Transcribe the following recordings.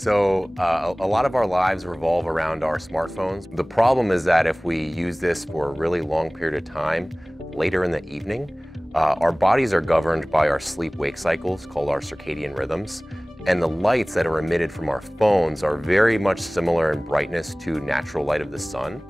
So uh, a lot of our lives revolve around our smartphones. The problem is that if we use this for a really long period of time, later in the evening, uh, our bodies are governed by our sleep-wake cycles called our circadian rhythms. And the lights that are emitted from our phones are very much similar in brightness to natural light of the sun.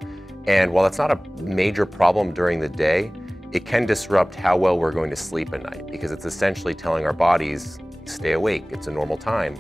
And while it's not a major problem during the day, it can disrupt how well we're going to sleep at night because it's essentially telling our bodies, stay awake, it's a normal time.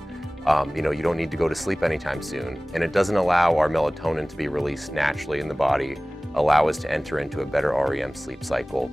Um, you know, you don't need to go to sleep anytime soon. And it doesn't allow our melatonin to be released naturally in the body, allow us to enter into a better REM sleep cycle.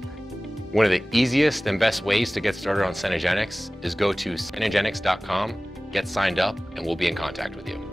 One of the easiest and best ways to get started on Cenegenics is go to cenegenics.com, get signed up, and we'll be in contact with you.